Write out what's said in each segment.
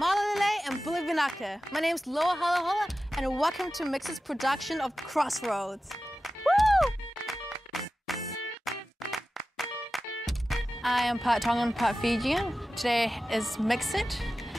Malalele and Bula vinaka. My name's Loa Halaholo, and welcome to Mixit's production of Crossroads. Woo! I am part Tongan, part Fijian. Today is Mixit.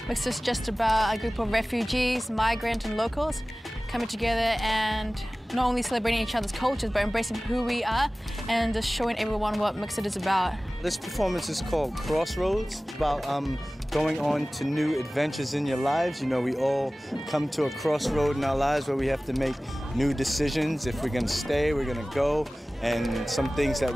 Mixit is just about a group of refugees, migrant and locals coming together and not only celebrating each other's cultures, but embracing who we are and just showing everyone what Mixit is about. This performance is called Crossroads, about um, going on to new adventures in your lives. You know, we all come to a crossroad in our lives where we have to make new decisions. If we're going to stay, we're going to go, and some things that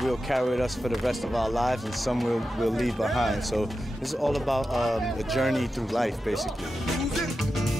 will carry with us for the rest of our lives, and some we'll, we'll leave behind. So this is all about um, a journey through life, basically.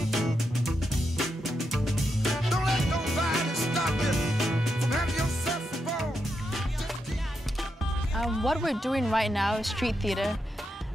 Um, what we're doing right now is street theater.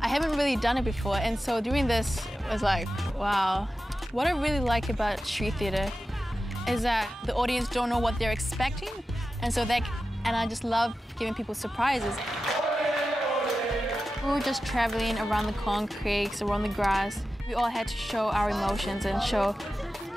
I haven't really done it before, and so doing this was like, wow. What I really like about street theater is that the audience don't know what they're expecting, and so they, and I just love giving people surprises. We were just traveling around the concrete, around the grass. We all had to show our emotions and show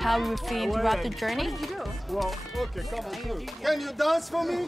how we feeling throughout the journey. Well, okay, come on through. Can you dance for me?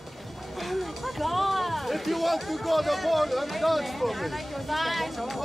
Oh my God! If you want to go the border, dance for me.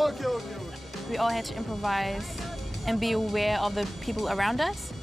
Okay, okay, okay. We all had to improvise and be aware of the people around us.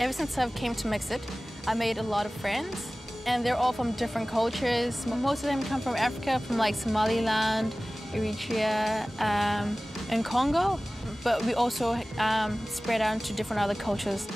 Ever since I came to Mixit, I made a lot of friends, and they're all from different cultures. Most of them come from Africa, from like Somaliland, Eritrea, um, and Congo. But we also um, spread out to different other cultures.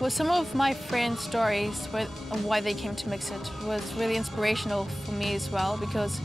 Well, some of my friends' stories of why they came to Mixit was really inspirational for me as well because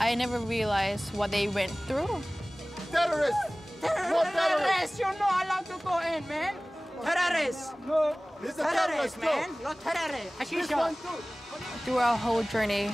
I never realized what they went through. Terrorists! What terrorists? You're not allowed to go in, man. Terrorists. No, he's a terrorist, Terrorists, man. You're terrorists. This Hashisha. one too. Through our whole journey,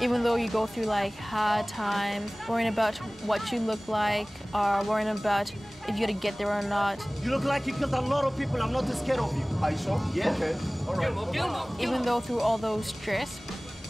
even though you go through like hard times, worrying about what you look like or worrying about if you're gonna get there or not, You look like you killed a lot of people. I'm not scared of you. Are you sure? Yeah. Okay, all right. even though through all those stress,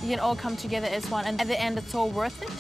you can all come together as one, and at the end, it's all worth it.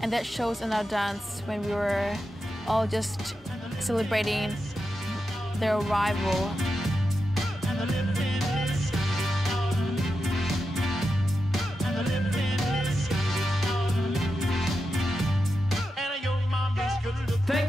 And that shows in our dance when we were all just celebrating their arrival.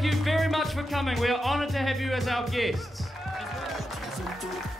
Thank you very much for coming. We are honoured to have you as our guests.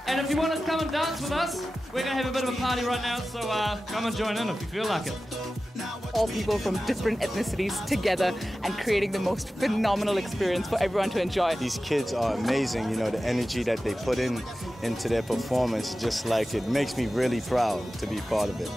And if you want to come and dance with us, we're going to have a bit of a party right now, so uh, come and join in if you feel like it. all people from different ethnicities together and creating the most phenomenal experience for everyone to enjoy. These kids are amazing, you know, the energy that they put in into their performance, just like it makes me really proud to be part of it.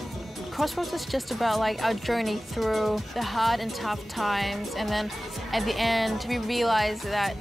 Crossroads is just about like our journey through the hard and tough times, and then at the end we realize that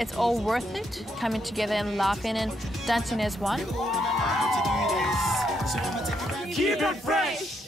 it's all worth it, coming together and laughing and dancing as one. Keep it fresh!